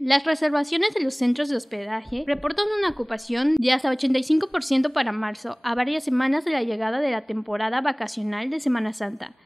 Las reservaciones de los centros de hospedaje reportan una ocupación de hasta 85% para marzo, a varias semanas de la llegada de la temporada vacacional de Semana Santa.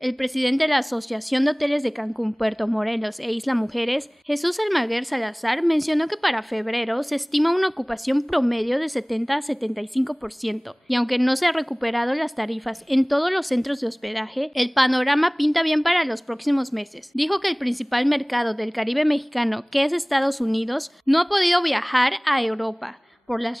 El presidente de la Asociación de Hoteles de Cancún, Puerto Morelos e Isla Mujeres, Jesús Almaguer Salazar, mencionó que para febrero se estima una ocupación promedio de 70 a 75%, y aunque no se han recuperado las tarifas en todos los centros de hospedaje, el panorama pinta bien para los próximos meses. Dijo que el principal mercado del Caribe mexicano, que es Estados Unidos, no ha podido viajar a Europa por las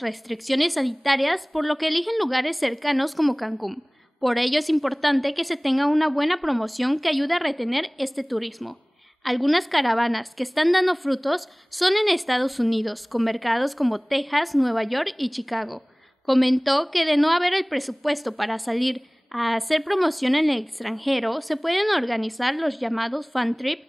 restricciones sanitarias, por lo que eligen lugares cercanos como Cancún. Por ello es importante que se tenga una buena promoción que ayude a retener este turismo. Algunas caravanas que están dando frutos son en Estados Unidos, con mercados como Texas, Nueva York y Chicago. Comentó que de no haber el presupuesto para salir a hacer promoción en el extranjero, se pueden organizar los llamados fan trip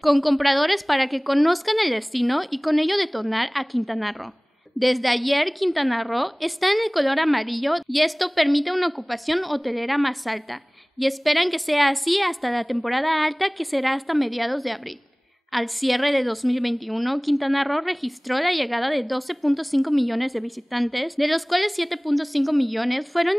con compradores para que conozcan el destino y con ello detonar a Quintana Roo. Desde ayer Quintana Roo está en el color amarillo y esto permite una ocupación hotelera más alta y esperan que sea así hasta la temporada alta que será hasta mediados de abril. Al cierre de 2021, Quintana Roo registró la llegada de 12.5 millones de visitantes, de los cuales 7.5 millones fueron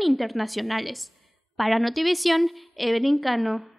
internacionales. Para Notivisión, Evelyn Cano.